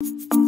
you